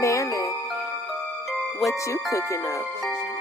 Mammoth, what you cooking up?